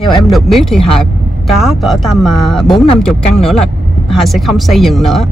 Theo em được biết thì Hà có cỡ tầm à, bốn năm chục căn nữa là Hà sẽ không xây dựng nữa.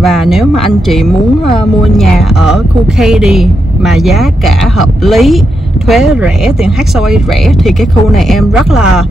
Và nếu mà anh chị muốn ờ, mua nhà ở khu Katy mà giá cả hợp lý thuế rẻ tiền HOA rẻ thì cái khu này em rất là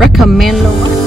recommend luôn á.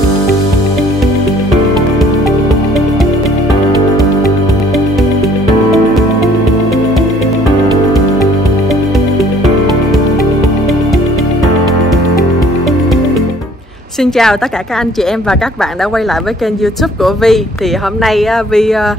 Xin chào tất cả các anh chị em và các bạn đã quay lại với kênh youtube của Vi. Thì hôm nay à, Vi uh,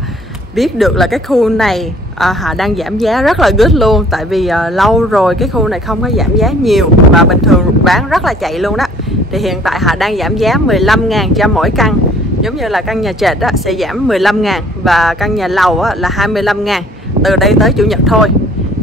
biết được là cái khu này uh, họ đang giảm giá rất là good luôn. Tại vì uh, lâu rồi cái khu này không có giảm giá nhiều Và bình thường bán rất là chạy luôn đó. Thì hiện tại họ đang giảm giá 15 ngàn cho mỗi căn. Giống như là căn nhà trệt đó sẽ giảm 15 ngàn Và căn nhà lầu á, là 25 ngàn. Từ đây tới Chủ nhật thôi.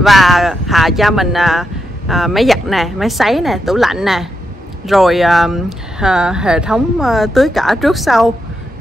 Và họ cho mình uh, uh, máy giặt nè, máy sấy nè, tủ lạnh nè rồi à, à, hệ thống à, tưới cả trước sau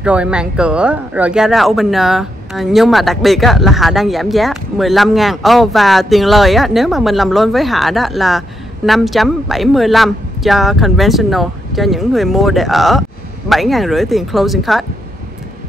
rồi màn cửa rồi gara opener. À, nhưng mà đặc biệt á, là Hạ đang giảm giá 15 ngàn. Ô oh, và tiền lời á, nếu mà mình làm luôn với Hạ đó là 5.75 cho conventional cho những người mua để ở. 7 ngàn rưỡi tiền closing cost.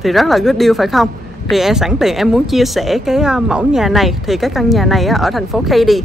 Thì rất là good deal phải không? Thì em sẵn tiền em muốn chia sẻ cái à, mẫu nhà này thì cái căn nhà này á, ở thành phố Katy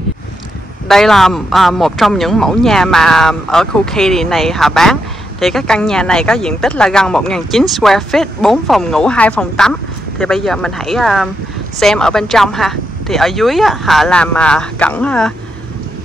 đây là à, một trong những mẫu nhà mà ở khu Katy này họ bán. Thì cái căn nhà này có diện tích là gần 1.900 square feet 4 phòng ngủ 2 phòng tắm. Thì bây giờ mình hãy uh, xem ở bên trong ha. Thì ở dưới á, họ làm uh, cẩn uh,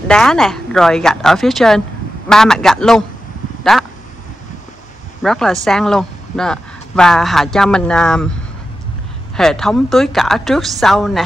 đá nè rồi gạch ở phía trên. Ba mặt gạch luôn. Đó. Rất là sang luôn. Đó. và họ cho mình uh, hệ thống tưới cỏ trước sau nè.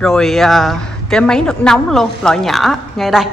Rồi uh, cái máy nước nóng luôn loại nhỏ. Ngay đây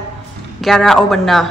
gara opener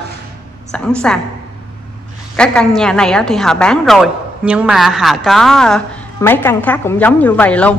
sẵn sàng. Cái căn nhà này thì họ bán rồi nhưng mà họ có ờ, mấy căn khác cũng giống như vậy luôn.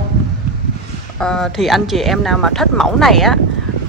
À, thì anh chị em nào mà thích mẫu này á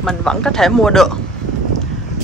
mình vẫn có thể mua được.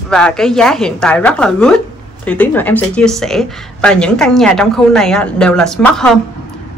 Và cái giá hiện tại rất là good thì tí nữa em sẽ chia sẻ. Và những căn nhà trong khu này á, đều là smart home.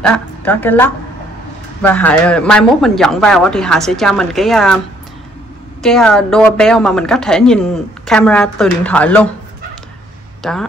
Đó có cái lock. Và họ, ờ, mai mốt mình dọn vào thì họ sẽ cho mình cái uh, cái ờ, doorbell mà mình có thể nhìn camera từ điện thoại luôn. Đó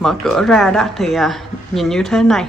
mở cửa ra đó thì ờ, nhìn như thế này.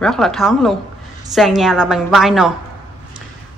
Rất là thoáng luôn. Sàn nhà là bằng vinyl.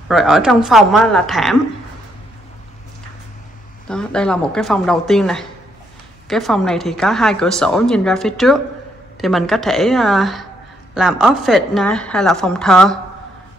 Rồi ở trong phòng á, là thảm. Đó đây là một cái phòng đầu tiên này. Cái phòng này thì có hai cửa sổ nhìn ra phía trước. Thì mình có thể uh, làm office nè hay là phòng thờ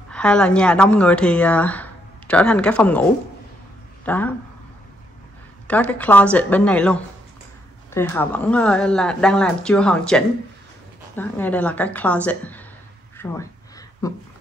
hay là nhà đông người thì uh, trở thành cái phòng ngủ đó. Có cái closet bên này luôn. Thì họ vẫn ờ, là, đang làm chưa hoàn chỉnh. Đó, ngay đây là cái closet. Rồi.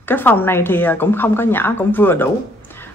Cái phòng này thì ờ, cũng không có nhỏ, cũng vừa đủ.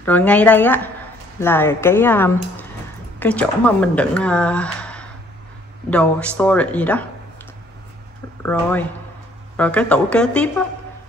Rồi ngay đây á, là cái ờ, cái chỗ mà mình đựng đồ storage gì đó. Rồi. Rồi cái tủ kế tiếp á,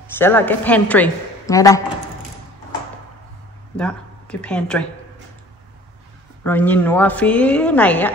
sẽ là cái pantry. Ngay đây. Đó, cái pantry rồi nhìn qua phía này á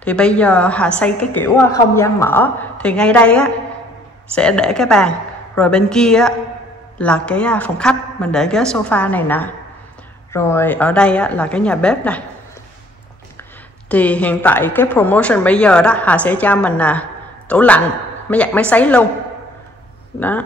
thì bây giờ hà xây cái kiểu à, không gian mở thì ngay đây á sẽ để cái bàn. Rồi bên kia á là cái à, phòng khách mình để ghế sofa này nè. Rồi ở đây á là cái nhà bếp này thì hiện tại cái promotion bây giờ đó hà sẽ cho mình là tủ lạnh máy giặt máy sấy luôn. Đó.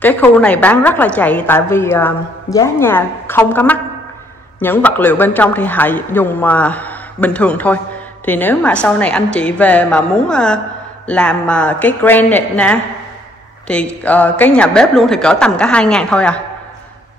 Cái khu này bán rất là chạy tại vì uh, giá nhà không có mắc những vật liệu bên trong thì hãy dùng uh, bình thường thôi. Thì nếu mà sau này anh chị về mà muốn uh, làm uh, cái granite nè thì uh, cái nhà bếp luôn thì cỡ tầm cả hai ngàn thôi à.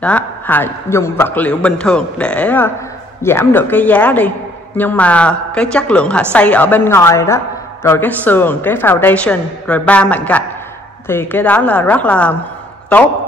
Đó hãy dùng vật liệu bình thường để uh, giảm được cái giá đi. Nhưng mà cái chất lượng họ xây ở bên ngoài đó rồi cái sườn cái foundation rồi ba mặt gạch thì cái đó là rất là tốt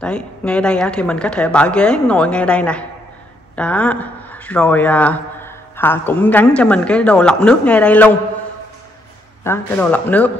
đấy ngay đây thì mình có thể bỏ ghế ngồi ngay đây nè. Đó rồi à, họ cũng gắn cho mình cái đồ lọc nước ngay đây luôn. Đó cái đồ lọc nước.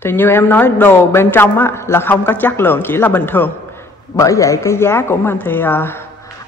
Thì như em nói đồ bên trong á là không có chất lượng chỉ là bình thường. Bởi vậy cái giá của mình thì uh,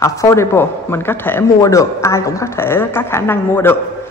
affordable mình có thể mua được ai cũng có thể có khả năng mua được.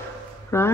Đó.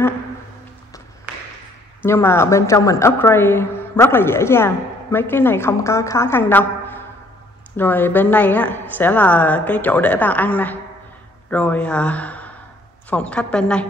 Nhưng mà bên trong mình upgrade rất là dễ dàng mấy cái này không có khó khăn đâu. Rồi bên này á sẽ là cái chỗ để bàn ăn nè. Rồi à, phòng khách bên này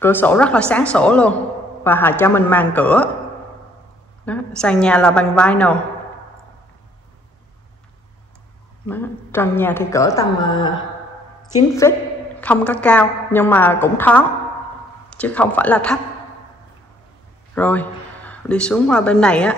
cửa sổ rất là sáng sổ luôn. Và họ cho mình màn cửa. Đó, sàn nhà là bằng vinyl đó, trần nhà thì cỡ tầm à, uh, 9 feet. Không có cao nhưng mà cũng thoáng chứ không phải là thấp. Rồi đi xuống qua bên này á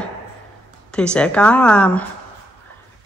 thì sẽ có um,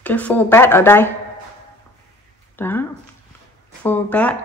cái full bed ở đây. Đó. Full bed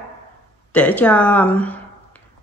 để cho um,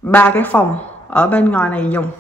ba cái phòng ở bên ngoài này dùng.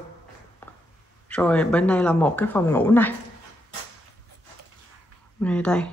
Rồi bên đây là một cái phòng ngủ này. Ngay đây.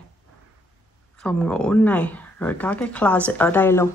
Phòng ngủ này rồi có cái closet ở đây luôn.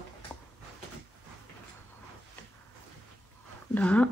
Đó.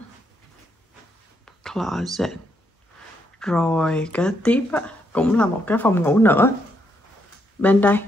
Closet rồi kế tiếp á, cũng là một cái phòng ngủ nữa. Bên đây.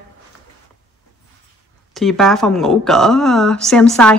Thì ba phòng ngủ cỡ ờ, uh, xem size.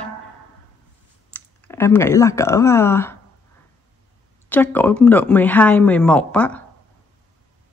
Em nghĩ là cỡ uh, chắc cỡ cũng được 12 11 á.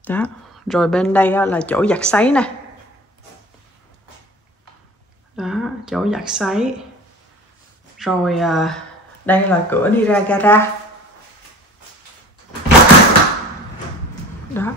Đó rồi bên đây là chỗ giặt sấy nè. Đó chỗ giặt sấy. Rồi uh, đây là cửa đi ra gara. Đó.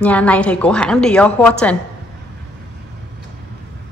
Nhà này thì của hãng Dior Horton.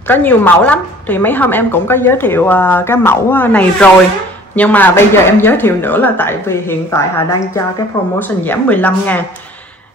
Có nhiều mẫu lắm thì mấy hôm em cũng có giới thiệu uh, cái mẫu ờ, này rồi. Nhưng mà bây giờ em giới thiệu nữa là tại vì hiện tại Hà đang cho cái promotion giảm 15 ngàn.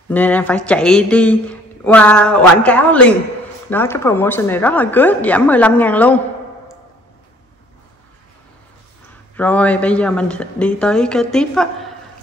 Nên em phải chạy đi qua quảng cáo liền. Đó cái promotion này rất là good giảm 15 ngàn luôn. Rồi bây giờ mình đi tới cái tiếp á,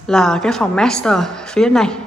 là cái phòng master phía này.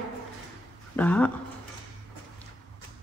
Đó.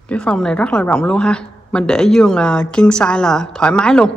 Cái phòng này rất là rộng luôn ha. Mình để giường à, king size là thoải mái luôn.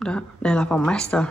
Đó, đây là phòng master.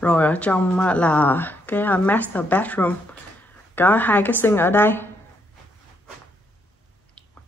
Rồi ở trong à, là cái à, master bedroom. Có hai cái sink ở đây.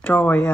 Rồi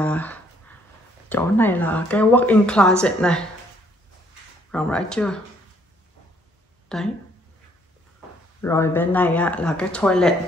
chỗ này là cái walk-in closet này. Rộng rãi chưa? Đấy. Rồi bên này á, là cái toilet.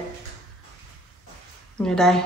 Như đây.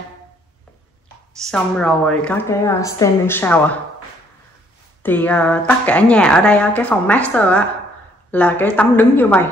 Xong rồi có cái uh, standing shower. Thì uh, tất cả nhà ở đây cái phòng master á là cái tắm đứng như vậy.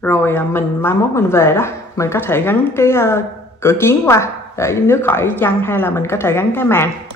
Rồi uh, mình mai mốt mình về đó mình có thể gắn cái uh, cửa chiến qua để nước khỏi chăn hay là mình có thể gắn cái màn.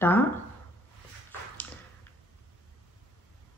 Đó.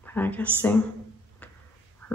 Hai cái sen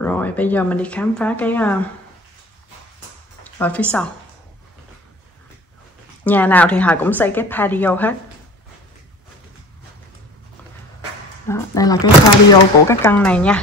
rồi bây giờ mình đi khám phá cái uh, ở phía sau. Nhà nào thì họ cũng xây cái patio hết. Đó, đây là cái patio của các căn này nha.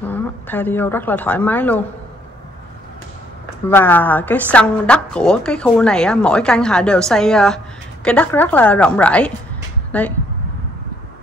Đó, patio rất là thoải mái luôn. Và cái sân đất của cái khu này á, mỗi căn họ đều xây uh, cái đất rất là rộng rãi. Đây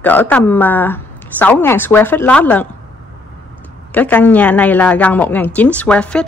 cỡ tầm ờ, uh, 6.000 square feet lot lận cái căn nhà này là gần 1.900 square feet.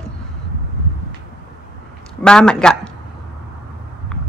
Ba mặt gạch.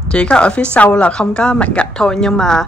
Chỉ có ở phía sau là không có mặt gạch thôi nhưng mà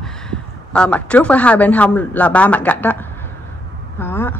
à, mặt trước với hai bên hông là ba mặt gạch đó. Đó.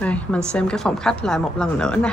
Đây mình xem cái phòng khách lại một lần nữa nè.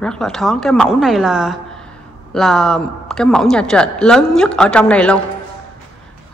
Rất là thoáng. Cái mẫu này là là cái mẫu nhà trệt lớn nhất ở trong này luôn.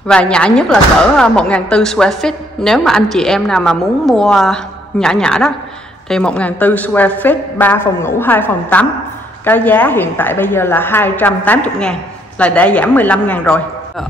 Và nhỏ nhất là cỡ à, 1.400 square feet. Nếu mà anh chị em nào mà muốn mua nhỏ nhỏ đó, thì 1.400 square feet 3 phòng ngủ 2 phòng tắm. Cái giá hiện tại bây giờ là 280 ngàn, là đã giảm 15 ngàn rồi.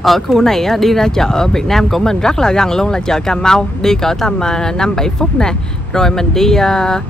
Ở khu này đi ra chợ Việt Nam của mình rất là gần luôn, là chợ Cà Mau. Đi cỡ tầm à, 5-7 phút nè. Rồi mình đi à,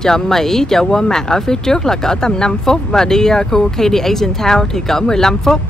chợ Mỹ, chợ Walmart ở phía trước là cỡ tầm 5 phút và đi uh, khu KD Asian Town thì cỡ 15 phút.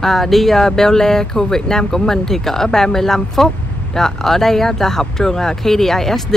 À, đi uh, Bel Air khu Việt Nam của mình thì cỡ 35 phút. Đó, ở đây uh, là học trường ờ, uh, KDISD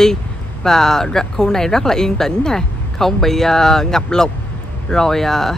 và khu này rất là yên tĩnh nè không bị uh, ngập lụt. Rồi uh,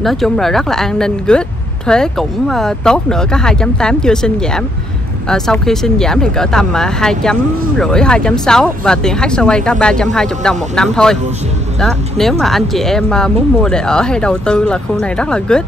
nói chung là rất là an ninh good. Thuế cũng uh, tốt nữa có 2.8 chưa xin giảm à, sau khi xin giảm thì cỡ tầm à, hai chấm rưỡi hai chấm sáu và tiền HSWay có 320 đồng một năm thôi. Đó nếu mà anh chị em à, muốn mua để ở hay đầu tư là khu này rất là good.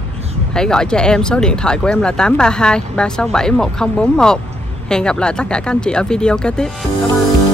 Hãy gọi cho em số điện thoại của em là 832 367 1041 hẹn gặp lại tất cả các anh chị ở video kế tiếp. Bye bye.